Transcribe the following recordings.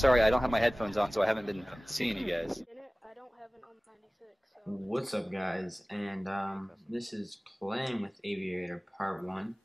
Sorry, I don't have my headphones on, so I haven't been seeing you guys. In it, I don't have it on 96. So. What's up, guys? And um, this is playing with Aviator Part One,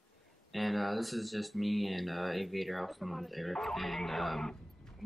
and uh, this is just me and uh, Aviator, also known as Eric, and um,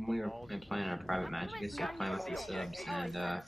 we were playing on a private match. I guess we were playing with the subs, and uh,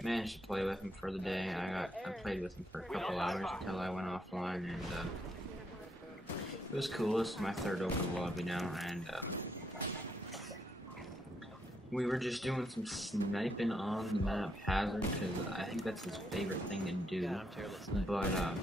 managed to play with him for the day. I got I played with him for a couple hours until I went offline, and uh, it was cool. This is my third open lobby now, and um, we were just doing some sniping on the map Hazard because I think that's his favorite thing to do. But um,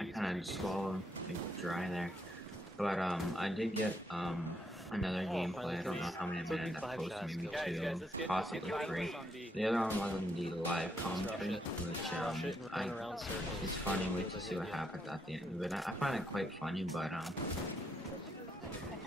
I kind of swallowed like, dry there. But um, I did get um another gameplay. I don't know how many I'm gonna end up posting, maybe two, possibly three. The other one wasn't the live commentary, which um, I, it's funny. Wait to see what happens at the end of it. I, I find it quite funny, but um.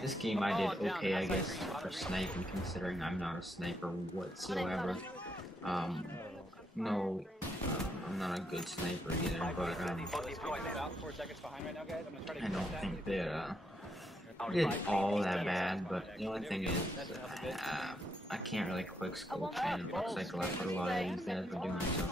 This game I did okay, I guess, for sniping, considering I'm not a sniper whatsoever. Um, no, um, I'm not a good sniper either, but um, I don't think that uh, I did all that bad, but the only thing is, uh, I can't really quick scope, and it looks like that's what a lot of these guys were doing, so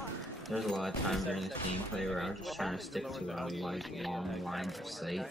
there's a lot of times during this gameplay where I was just trying to stick to a like long line of sight.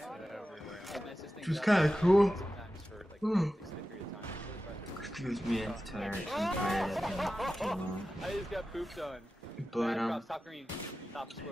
Which was kind of Excuse me, I'm tired. I just got pooped on. But um,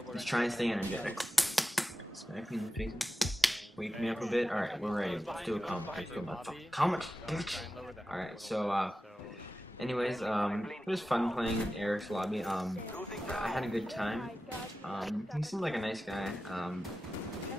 let's try and stay energetic. Smack me in the face. Wake me up a bit. All right, we're ready. Let's do a comment. Let's. All right, so uh, anyways, um, it was fun playing in Eric's lobby. Um, I had a good time. Um, he seemed like a nice guy. Um,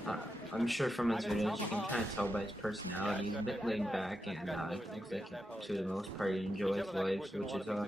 uh, I'm sure from his videos you can kind of tell by his personality. He's a bit laid back and uh, I think that to the most part he enjoys life, which is uh,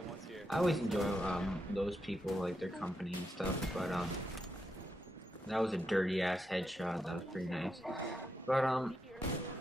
I always enjoy um those people like their company and stuff. But um, that was a dirty ass headshot. That was pretty nice. But um,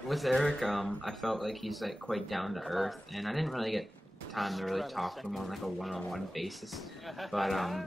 with Eric, um, I felt like he's like quite down to earth, and I didn't really get time to really talk to him on like a one-on-one basis. But um,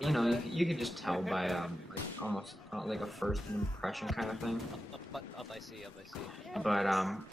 you know, you, you could just tell by um, like almost uh, like a first impression kind of thing. Up, up, I see, up, I see. But um,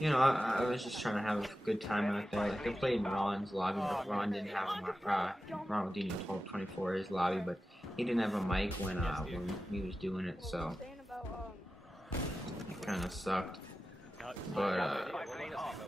you know, I, I was just trying to have a good time out there. Like I played in Ron's lobby, but Ron didn't have a mic. Uh, Ron Dino 1224 his lobby, but he didn't have a mic when uh when he was doing it, so Saying about, it kind of sucked. But uh,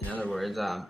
in other words, um.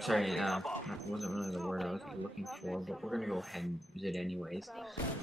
Sorry, uh, that wasn't really the word I was looking for, but we're gonna go ahead and use it anyways.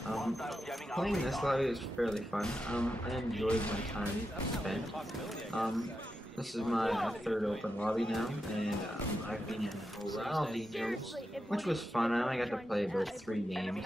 Um, playing this lobby is fairly fun. Um, I enjoyed my time spent. Um, this is my third open lobby now, and um, I've been in Ronaldinho's, which was fun. I only got to play about three games.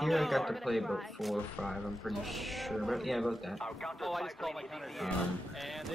Here I got to play about four or five, I'm pretty sure, but yeah, about that. Um,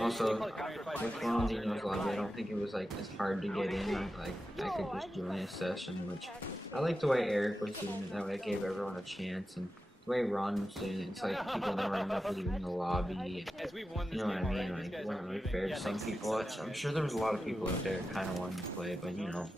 also, they call it counter twice. with Ronaldinho's lobby, I don't think it was like as hard to get in. Like I could just join a session, which I like the way Eric was doing it. That way, it gave everyone a chance, and the way Ron was doing it, it's like people never end up leaving the lobby. And, As we won this you know what I mean? Like, it wasn't really fair to some people. It's, I'm sure there was a lot of people out there kind of wanted to play, but you know,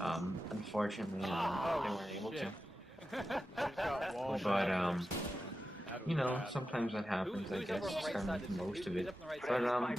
um, unfortunately, um, they weren't able to. But um, you know, sometimes that happens. I guess just gotta make the most of it. But um,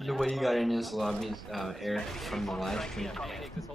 the way you got in his lobby, uh, Eric from the live stream,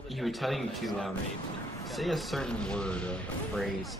he would tell you to um, say a certain word or a phrase.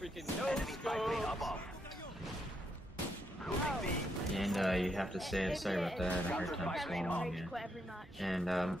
freaking no scope. And uh, you have to say it. Sorry about that. I heard time swallowing it. And um,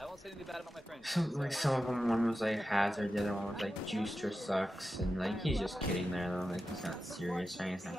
I won't say anything bad about my friends. some like some of them, one was like Hazard, the other one was like Juicer sucks, and like he's just kidding there though. Like he's not serious or anything. it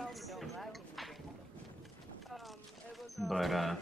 was, But uh,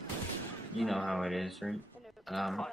you know how it is, right? Um,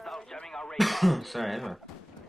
sorry, I have a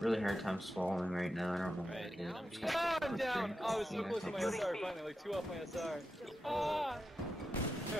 really hard time swallowing right now. I don't know what it is. I'm just gonna take a I'm down. drink. I was so close to my a break. SR finally, like two off my SR. Ah.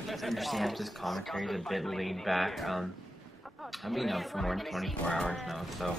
I understand this commentary is a bit laid back. Um, I've been up for more than 24 hours now, so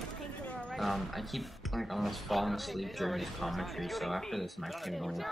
um, I keep like almost falling asleep during this commentary. So after this I'm gonna go,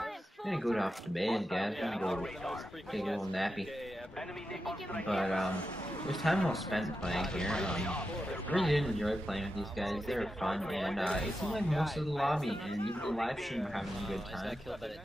I'm gonna go off to bed, guys. I'm gonna go take a little nappy. But um, it was time well spent playing here. Um, I really did enjoy playing with these guys. They were fun, and uh, it seemed like most of the lobby and even the live stream were having a good time.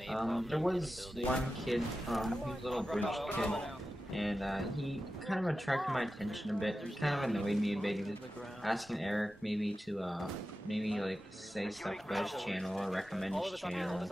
Um, there was one kid, um, he was a little bridge kid, and and uh, he kind of attracted my attention a bit. He kind of annoyed me a bit. He was asking Eric maybe to uh, maybe like say stuff about his channel or recommend his channel.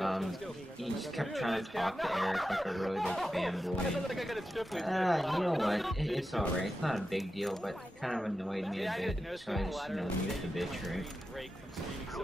Um, he just kept trying to talk to Eric like a really big fanboy. I feel like I got a triple. uh, you know what? It, it's alright. It's not a big deal, but it kind of annoyed me a bit. So I just, you know, used the bitch, right?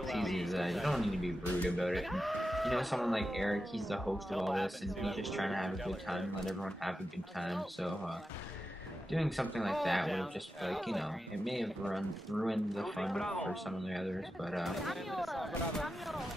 It's easy as that. You don't need to be rude about it. You know, someone like Eric, he's the host of all this, and he's just trying to have a good time, let everyone have a good time. So, uh, doing something like that would have just, like, you know, it may have run, ruined the fun for some of the others, but, uh,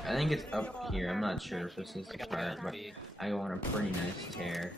I think it's up here. I'm not sure if this is the part, but I go on a pretty nice tear.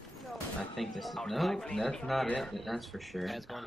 I think this is, no, that's not it, that's for sure. That's got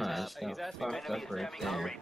fucked up right there.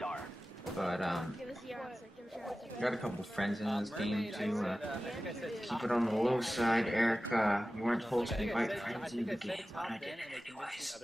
But, um, got a couple friends in this game too. Uh, keep it on the low side, Eric. Uh, you weren't supposed to invite friends in the game, but I did anyways.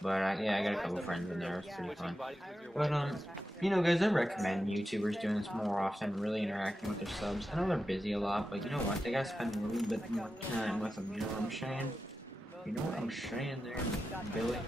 But uh, yeah, I got a couple friends in there. It's pretty fun. But um, you know, guys, I recommend YouTubers doing this more often, really interacting with their subs. I know they're busy a lot, but you know what? They gotta spend a little bit more time with them. You know what I'm saying? You know what I'm saying there, Billy?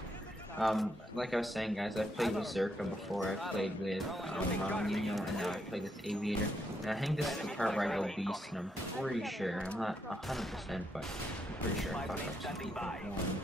Um, like I was saying, guys, I played with Zerka before. I played with um, and now I played with Aviator. And I think this is the part where I go Beast, and I'm pretty sure. I'm not 100%, but I'm pretty sure I fucked up some people. One,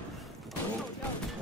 oh,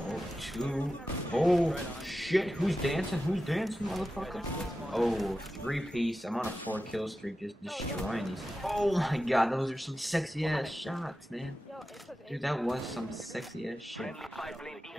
oh, two, oh, shit, who's dancing? Who's dancing, motherfucker? Oh, three piece. I'm on a four kill streak, just destroying these. Oh my god, those are some sexy ass shots, man. Dude, that was some sexy ass shit. I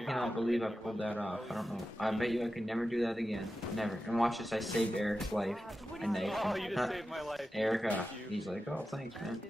cannot believe I pulled that off. I don't know. I bet you I could never do that again. Never. And watch this, I saved Eric's life. I knifed Oh, you just saved my life. Erica, he's like, oh, thanks, man.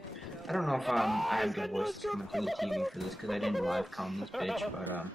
I don't know if um I have good voices coming through the TV for this because I didn't live com this bitch, but um,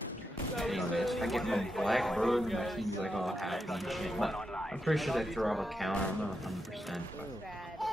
anyways, I get my black blackbird and my team's like all happy and shit. But I'm pretty sure they throw up a count. I don't know 100%. But,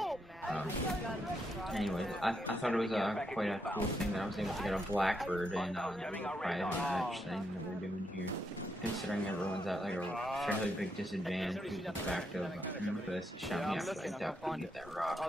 um, anyways, I, I thought it was uh, quite a cool thing that I was able to get a blackbird in um, the private match thing that we're doing here. Considering everyone's at like a fairly big disadvantage to the fact of, he shot me after I definitely get that rock.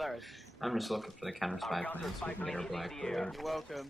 I'm just looking for the counter spy plane so we can get our blackbird. welcome.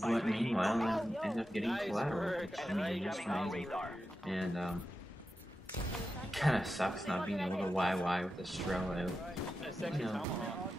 But meanwhile, I end up getting collateral, which I mean, is amazing. And, um, kind of sucks not being able to YY with a Strel out. You know,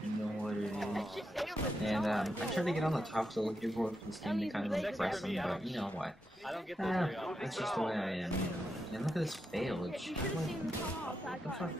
you know what it is. And, um, I tried to get on the top so looking forward for this game to kind of impress them, but you know what? I don't get those very often. that's just the way I am, you know. And look at this fail, it's what the fuck?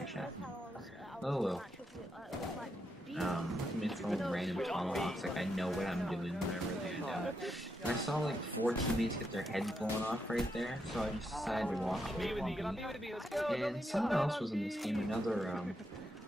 Oh well. Um, random tomahawks like I know what I'm doing whenever they do. And I saw like four teammates get their heads blown off right there, so I just decided to walk away from me, come on, them. be with me, let's go. let me And someone else was in this game, another, um,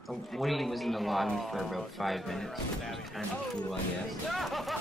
oh, Woody was in the lobby for about five minutes, which was kind of cool, I guess.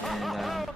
And, um,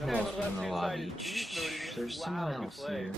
who else was in the lobby? There's someone else here.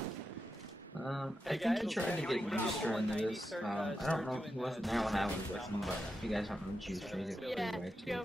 Um, I think he tried to get Juicer into this. Um, I don't know, if he wasn't there when I was with him, but if you guys don't know Juicer, he's a cool guy too.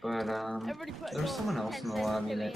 But, um, there was someone else in the lobby that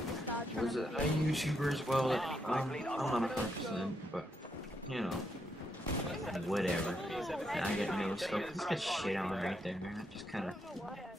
was a, a YouTuber as well. That, um, I'm not 100%, but, you know, whatever. And I get no scope. This gets shit on right there. man. I just kind of,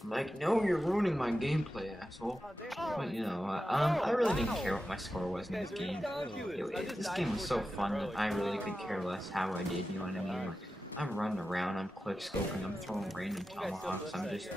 I'm like, no, you're ruining my gameplay, asshole. But, you know, um, I really didn't care what my score was in this game. It, it, this game was so fun that I really could care less how I did, you know what I mean? Like, I'm running around, I'm quick scoping, I'm throwing random tomahawks, I'm just,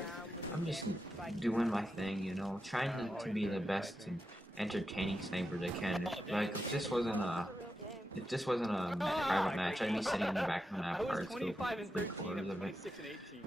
I'm just doing my thing, you know, trying to, to be the best and entertaining sniper I can. Like, if this wasn't a, if this wasn't a private match, I'd be sitting in the back of map was hard 25 and three 13, quarters of it.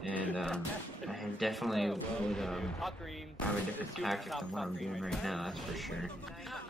and And, um, I definitely would, um, have a different tactic than what I'm doing right now, that's for sure.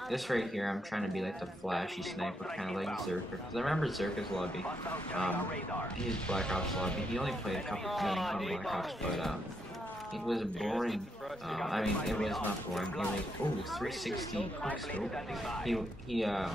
This right here, I'm trying to be like the flashy sniper, kind of like Zerka. Because I remember Zerka's lobby. Um, his Black Ops lobby. He only played a couple games on Black Ops, but um, it was boring. Um, I mean, it was not boring. It was oh, 360 quick scope. He he um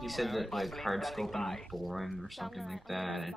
he said that like hard scoping was boring or something like that, and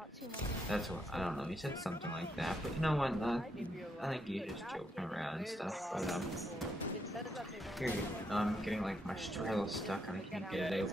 that's what I don't know. He said something like that, but you know what? Uh, I think he's just joking around and stuff. But um, here. I'm getting like my Strela stuck and I can't get it out.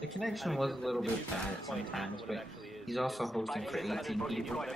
The connection was a little bit bad sometimes, but He's also hosting for 18 people. I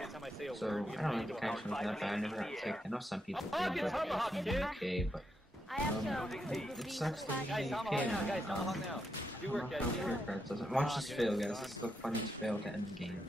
So I don't think the connection was that bad. I never got kicked. I know some people did, but it's UK. But um, it sucks on now. Do Um, work, I guys. don't know Do how work. Doesn't. Watch this fail, guys. This is the funniest fail to end the game.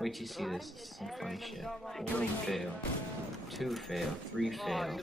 Wait till you see this. Is some funny shit. One fail. Two fail. Three fail.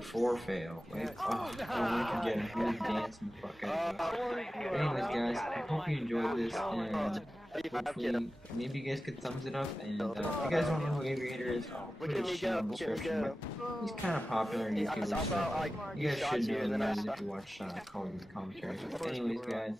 Four fail. Wait, oh, oh, get a Really dancing the fuck out of. Anyways, guys, I hope you enjoyed this, and hopefully, maybe you guys could thumbs it up. And uh, if you guys don't know who Aviator is, I'll put his channel in the description. But he's kind of popular on YouTube, so you guys should know him guys if you watch uh, Call of Duty commentary. But anyways, guys,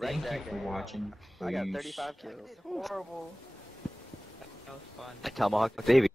thank you for watching. I got Peace. 35 kills. Horrible. That was fun. Tomahawk baby.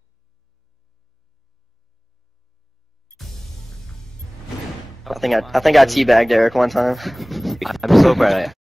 I think I, I think I teabagged Eric one time. I'm so proud.